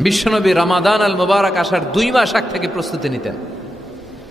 বিশ্বনবী রমাদান আল মুবারক আসার দুই মাস আগ থেকে প্রস্তুতি নিতেন।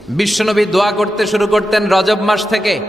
বিশ্বনবী দোয়া করতে শুরু করতেন রজব মাস থেকে।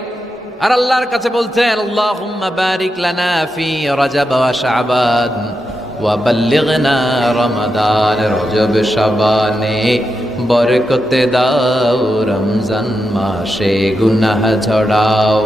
আর আল্লাহর কাছে বলতেন, আল্লাহুম্মা বারিক লানা ফি রজব ওয়া শাবান ওয়া বাল্লিগনা রমাদান রজব শাবানে। বরকতে দাও রমজান মাসে গুনাহ ঝড়াও।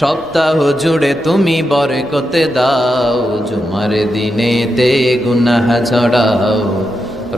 সপ্তাহ জুড়ে তুমি বরকতে দাও, জুমার দিনেতে গুনাহ ছড়াও,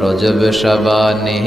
রজব শাবানে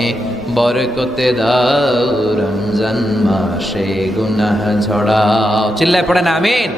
বরকতে দাও, রমজান মাসে গুনাহ ছড়াও। চিল্লায় পড়ে না, আমিন।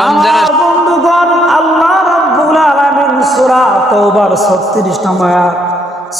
রমজান বন্ধুগণ, আল্লাহ রাব্বুল আলামিন সূরা তওবার 36 নম্বর আয়াত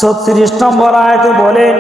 36 নম্বর আয়াতে বলেন,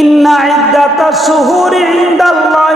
ইন্না ইদ্দাতাশ শুহুরি ইনদাল্লাহি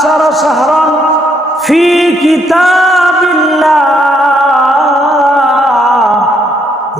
12 শাহরান ফি কিতাবিল্লাহ।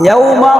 ইয়াউমা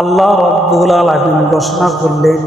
আল্লাহ রব্বুল আলামিন ঘোষণা করলেন,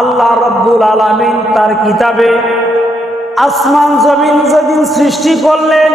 আল্লাহ রব্বুল আলামিন তার কিতাবে আসমান জমিন যেদিন সৃষ্টি করলেন,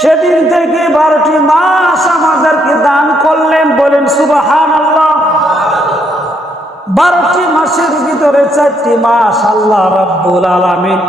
সেদিন থেকে বারোটি মাস আমাদেরকে দান করলেন, বলেন সুবাহান বারোটি মাসের ভিতরে চারটি মাস আল্লাহ রব্বুল আলামিন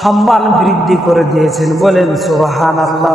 সম্মান বৃদ্ধি করে দিয়েছেন। বলেন সোহান আল্লাহ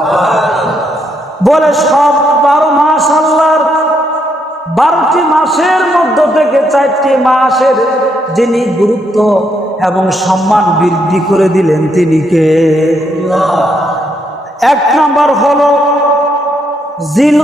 বলে সব বারো মাস আল্লাহর বারোটি মাসের মধ্য থেকে চারটি মাসের যিনি গুরুত্ব এবং সম্মান বৃদ্ধি করে দিলেন তিনি কে? এক নাম্বার হল জিল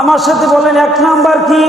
আমার সাথে বলেন, এক নাম্বার কি?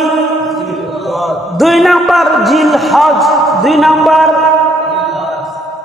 দুই নাম্বার জিল হজ, দুই নাম্বার,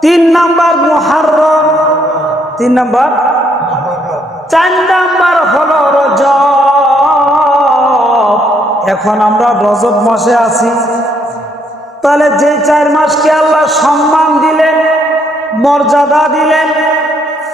তিন নাম্বার মুহাররম, তিন নাম্বার, চার নাম্বার হলো রজব। এখন আমরা রজব মাসে আছি। তাহলে যে চার মাসকে আল্লাহ সম্মান দিলেন, মর্যাদা দিলেন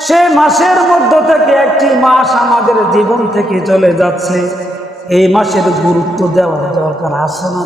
সেই মাসের মধ্য থেকে একটি মাস আমাদের জীবন থেকে চলে যাচ্ছে। এই মাসের গুরুত্ব দেওয়ার দরকার আছে না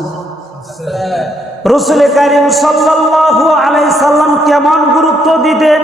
রসুল করিম সাল্লাল্লাহু আলাই সাল্লাম কেমন গুরুত্ব দিতেন?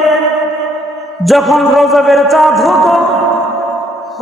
যখন রজবের চাঁদ হতো,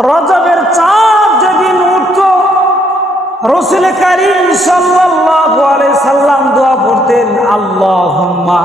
রজবের চাঁদ যেদিন উঠত, রসুল করিম সাল্লাল্লাহু আলাইহি সাল্লাম দোয়া করতেন, আল্লাহুম্মা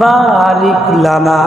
বারিক লানা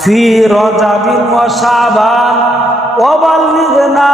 ফি রজাবিন ওয়া শাবান ওয়া বাল্লিগনা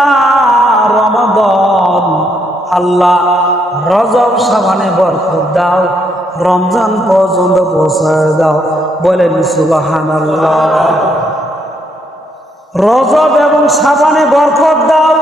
রমাদান। আল্লাহ রজব শাবানে বরকত দাও, রমজান পর্যন্ত পৌঁছায় দাও। বলেন সুবহানাল্লাহ। রজব এবং সাবানে বরকত দাও।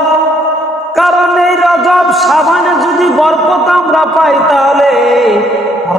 কারণ এই রজব সাবানে যদি বরকত আমরা পাই, তাহলে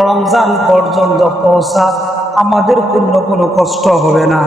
রমজান পর্যন্ত পৌঁছা আমাদের কোনো কোনো কষ্ট হবে না।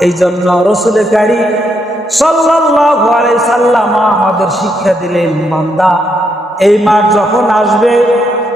এই জন্য রসুল গাড়ি সাল্লাল্লাহু আলাইহি সাল্লাম আমাদের শিক্ষা দিলেন, বান্দা, এই মাস যখন আসবে,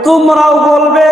তোমরাও বলবে,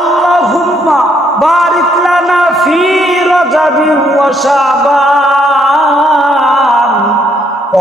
আল্লাহুম্মা বারিক লানা ফি রজাবি ওয়া শাবান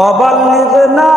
অবাল্লিগনা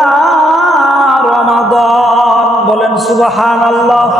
রমাদান। বলেন, সুবহানাল্লাহ।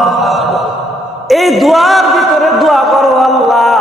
এই দুয়ার ভিতরে দোয়া করো, আল্লাহ,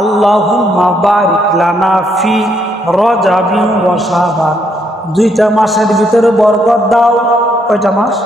আল্লাহুম্মা বারিক লানা ফি রজাবি শাবান। দুইটা মাসের ভিতরে বরকত দাও। কয়টা মাস?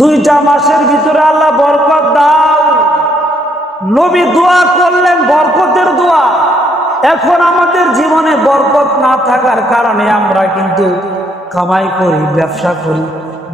দুইটা মাসের ভিতরে আল্লাহ বরকত দাও। নবী দোয়া করলেন বরকতের দোয়া। এখন আমাদের জীবনে বরকত না থাকার কারণে আমরা কিন্তু কামাই করি, ব্যবসা করি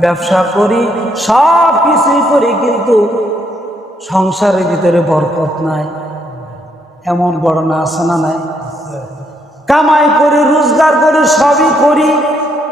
ব্যবসা করি, সব কিছুই করি কিন্তু সংসারের ভিতরে বরকত নাই। এমন ঘটনা আছে না নাই? কামাই করি, রোজগার করি, সবই করি।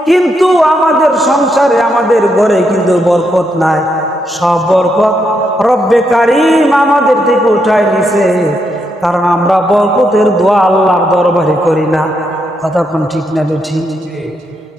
কিন্তু আমাদের সংসারে, আমাদের ঘরে কিন্তু বরকত নাই। সব বরকত রব্বে কারিম আমাদের থেকে উঠাই নিছে। কারণ আমরা বরকতের দোয়া আল্লাহর দরবারে করি না। কতক্ষণ ঠিক না ঠিক?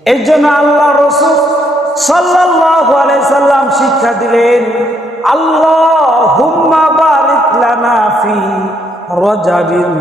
এই জন্য আল্লাহ রসুল আলাইহি সাল্লাম শিক্ষা দিলেন আল্লাহ হুম্মা বারিক লানা ফি রজাবিন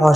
ওয়া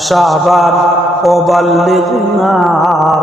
বাল্লিগনা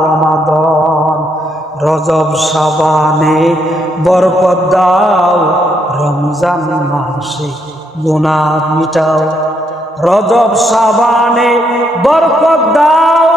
রমাদান। রজব শাবানে বরকত দাও, রমজান মাসে গুনাহ মিটাও। রজব সাবানে বরকত দাও,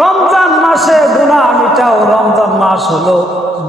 রমজান মাসে গুনা মিটাও। রমজান মাস হলো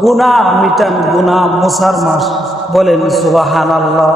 গুনা মিটান গুনা মুসার মাস। বলেন সুবাহান আল্লাহ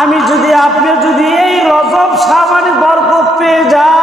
আমি যদি, আপনি যদি এই রজব সাবানি বরকত পেয়ে যাই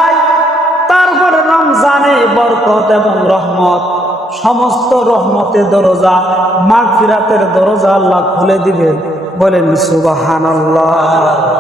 রমজানে বরকত এবং রহমত, সমস্ত রহমতের দরজা, মাগফিরাতের দরজা আল্লাহ খুলে দিবেন বলেন সুবাহান আল্লাহ